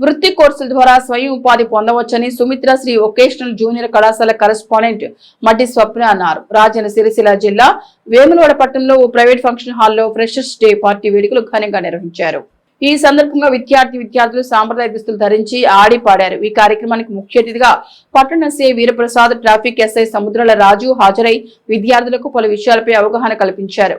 వృత్తి కోర్సుల ద్వారా స్వయం ఉపాధి పొందవచ్చని సుమిత్ర శ్రీ వొకేషనల్ జూనియర్ కళాశాల కరెస్పాండెంట్ మడ్డి స్వప్న అన్నారు. రాజన్న సిరిసిల్ల జిల్లా వేములవాడ పట్టణంలో ఓ ప్రైవేట్ ఫంక్షన్ హాల్లో ఫ్రెషర్స్ డే పార్టీ వేడుకలు ఘనంగా నిర్వహించారు. ఈ సందర్భంగా విద్యార్థి విద్యార్థులు సాంప్రదాయ దుస్తులు ధరించి ఆడి పాడారు. ఈ కార్యక్రమానికి ముఖ్య అతిథిగా పట్టణ CI Veeraprasad traffic SI Samudrala Raju హాజరై విద్యార్థులకు పలు విషయాలపై అవగాహన కల్పించారు.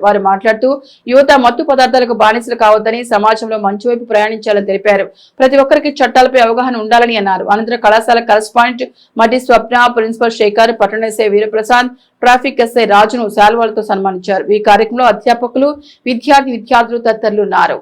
వారు మాట్లాడుతూ యువత మత్తు పదార్థాలకు బానిసలు కావద్దని సమాజంలో మంచి వైపు ప్రయాణించాలని తెలిపారు. ప్రతి ఒక్కరికి చట్టాలపై అవగాహన ఉండాలని అన్నారు. అనంతరం కళాశాల కరస్పాండెంట్ మటి స్వప్న ప్రిన్సిపల్ శేఖర్ పట్టణ ఎస్ఐ వీరప్రసాద్ ట్రాఫిక్ ఎస్ఐ రాజును శాల్వాలతో సన్మానించారు. ఈ కార్యక్రమంలో అధ్యాపకులు విద్యార్థి విద్యార్థులు తదితరులు ఉన్నారు.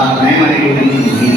ఆ టైం అనేటువంటిది మీది.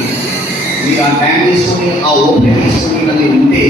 మీరు ఆ టైం తీసుకొని ఆ ఓపెన్ తీసుకొని అది ఉంటే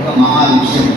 ఒక మహా విషయం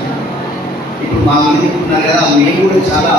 ఇప్పుడు మా మీద చెప్తున్నారు కదా మేము కూడా చాలా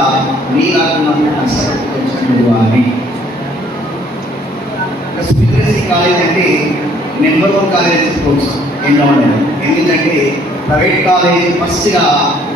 మీ కాకుండా కష్టపడి వచ్చినటువంటి వారిని కాలేజ్ అంటే నెంబర్ వన్ కాలేజ్ తీసుకోవచ్చు ఎండవడం ఎందుకంటే ప్రైవేట్ కాలేజ్ ఫస్ట్గా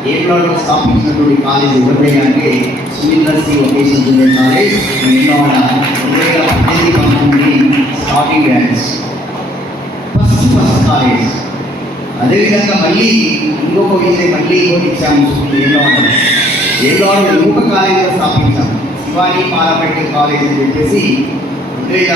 ఏప్రిల్లో స్థాపించినటువంటి కాలేజ్ ఎవరిదే అంటే Sunil Sri vocation junior college ఎండవడ రెండు వేల పద్దెనిమిది పంతొమ్మిది starting batch first first college అదేవిధంగా మళ్ళీ ఇంకొక విషయం మళ్ళీ ఇంకోటి ఇచ్చాము. ఏలవాడ ఏలవాడ ఇంకొక కాలేజీలో స్థాపించాము. శివాని పారామెడికల్ కాలేజ్ అని చెప్పేసి రెండు వేల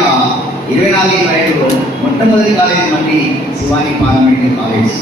ఇరవై నాలుగు ఇరవై ఐదులో మొట్టమొదటి కాలేజ్ మళ్ళీ శివాని పారామెడికల్ కాలేజ్.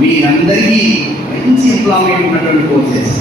మీరందరికీ మంచి ఎంప్లాయ్మెంట్ ఉన్నటువంటి కోర్సెస్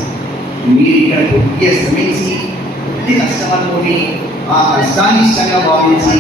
మీరు ఇక్కడ పూర్తిగా శ్రమించి కొద్ది కష్టపడుకొని ఆ కష్టాన్ని ఇష్టంగా భావించి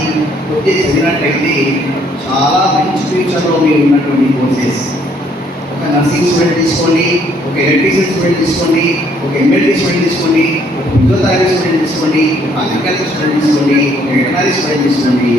కొద్ది చదివినట్లయితే చాలా మంచి ఫ్యూచర్లో మీరు ఉన్నటువంటి కోర్సెస్ ఒక నర్సింగ్ స్టూడెంట్ తీసుకోండి ఒక ఎలక్ట్రీషియన్ స్టూడెంట్ తీసుకోండి ఒక ఎంఎల్టీ స్టూడెంట్ తీసుకోండి ఒక ఫిజియోథెరపీ స్టూడెంట్ తీసుకోండి ఒక అగ్రికల్చర్ స్టూడెంట్ తీసుకోండి ఒక ఎకనామిక్స్ స్టూడెంట్ తీసుకోండి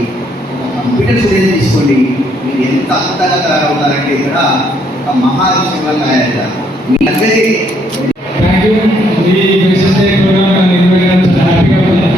ఒక కంప్యూటర్ స్టూడెంట్ తీసుకోండి. మీరు ఎంత అద్భుతంగా తయారవుతారంటే ఇక్కడ ఒక మహావిషయంగా తయారవుతారు. మీ దగ్గరే కార్యక్రమాన్ని యూ నిర్వహించడం చాలా హ్యాపీగా ఉంది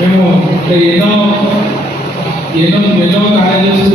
మేము ఇక్కడ ఎన్నో ఎన్నో ఎన్నో కాలేజెస్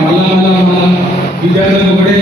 మళ్ళా మళ్ళా మళ్ళా విద్యార్థులకు ఒకటే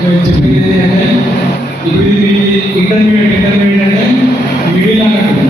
మేము చెప్పేది ఏంటంటే ఇప్పుడు ఇంటర్మీడియట్ ఇంటర్మీడియట్ అంటే మిడిల్ అన్నట్టు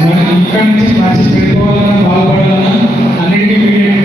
మనం ఇక్కడ నుంచి మంచి పెట్టుకోవాలన్నా బాగుపడాలన్నా అన్నిటికీ మీడియం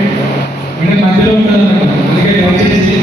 అంటే మధ్యలో ఉండాలన్నమాట అందుకే దయచేసి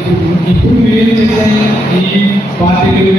ఇప్పుడు ఇప్పుడు మీరు చేసే ఈ పార్టీలు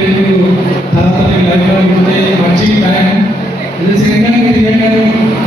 వీళ్ళు ఉంటే మంచి టైం నిజంగా మీరు ఏంటంటే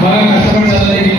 బాగా కష్టపడి చదివి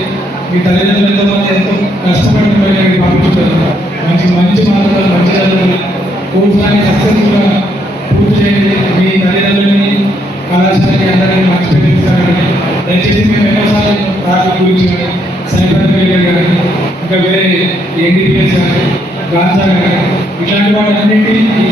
మీ తల్లిదండ్రులు ఎంతో మంది ఎంతో కష్టపడి మిమ్మల్ని పంపించారు. మంచి మంచి మార్గాలు మంచి చదువులు. కోర్సులని సక్సెస్ఫుల్గా పూర్తి చేయండి. మీ తల్లిదండ్రులని కళాశాలకి అందరికీ మంచి పేరు దయచేసి మేము ఎన్నోసార్లు రాత్రి గురించి కానీ సైబర్ ఫెయిలియర్ కానీ ఇంకా వేరే ఎన్డీపీఎస్ కానీ గాంజా కానీ ఈ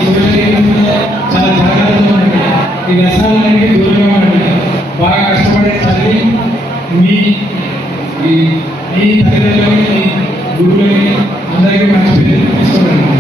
చాలా జాగ్రత్తగా ఉండండి. ఈ వ్యసనాలన్నిటి దూరంగా ఉండండి. బాగా కష్టపడే చదివి మీ మీ తల్లిదండ్రులకి మీ గురువులకి అందరికీ మంచి పేరు తీసుకోండి